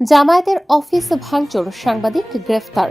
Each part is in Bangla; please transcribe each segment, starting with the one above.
জামায়াতের অফিস ভাঙচুর, সাংবাদিক গ্রেফতার।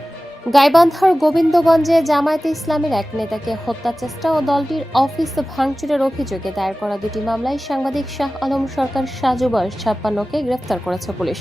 গাইবান্ধার গোবিন্দগঞ্জে জামায়াতে ইসলামের এক নেতাকে হত্যা চেষ্টা ও দলটির অফিস ভাঙচুরের অভিযোগে দায়ের করা দুটি মামলায় সাংবাদিক শাহ আলম সরকার সাজু বয়স ছাপ্পান্নকে গ্রেফতার করেছে পুলিশ।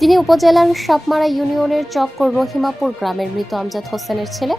তিনি উপজেলার সাপমারা ইউনিয়নের চক্কর রহিমাপুর গ্রামের মৃত আমজাদ হোসেনের ছেলে।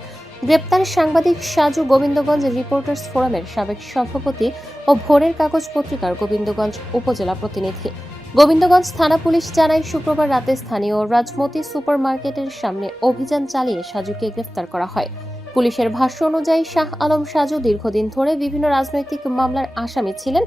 গ্রেপ্তার সাংবাদিক সাজু গোবিন্দগঞ্জ রিপোর্টার্স ফোরামের সাবেক সভাপতি ও ভোরের কাগজ পত্রিকার গোবিন্দগঞ্জ উপজেলা প্রতিনিধি। গোবিন্দগঞ্জ থানা পুলিশ জানায়, শুক্রবার রাতে স্থানীয় রাজমতি সুপার মার্কেটের সামনে অভিযান চালিয়ে সাজুকে গ্রেফতার করা হয়। পুলিশের ভাষ্য অনুযায়ী, শাহ আলম সাজু দীর্ঘদিন ধরে বিভিন্ন রাজনৈতিক মামলার আসামি ছিলেন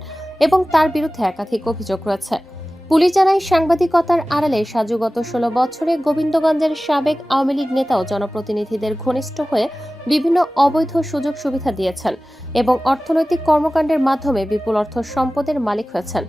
এবং তার বিরুদ্ধে একাধিক অভিযোগ রয়েছে। পুলিশ জানায়, সাংবাদিকতার আড়ালে সাজু গত ষোলো বছরে গোবিন্দগঞ্জের সাবেক আওয়ামী লীগ নেতা ও জনপ্রতিনিধিদের ঘনিষ্ঠ হয়ে বিভিন্ন অবৈধ সুযোগ সুবিধা দিয়েছেন এবং অর্থনৈতিক কর্মকাণ্ডের মাধ্যমে বিপুল অর্থ সম্পদের মালিক হয়েছেন।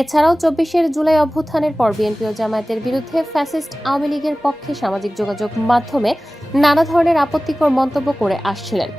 এছাড়াও চব্বিশের জুলাই অভ্যুত্থানের পর বিএনপি ও জামায়াতের বিরুদ্ধে ফ্যাসিস্ট আওয়ামী লীগের পক্ষে সামাজিক যোগাযোগ মাধ্যমে নানা ধরনের আপত্তিকর মন্তব্য করে আসছিলেন।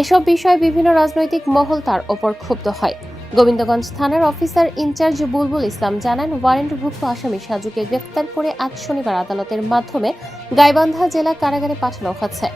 এসব বিষয়ে বিভিন্ন রাজনৈতিক মহল তার ওপর ক্ষুব্ধ হয়। গোবিন্দগঞ্জ থানার অফিসার ইনচার্জ বুলবুল ইসলাম জানান, ওয়ারেন্টভুক্ত আসামি সাজুকে গ্রেফতার করে আজ শনিবার আদালতের মাধ্যমে গাইবান্ধা জেলা কারাগারে পাঠানো হচ্ছে।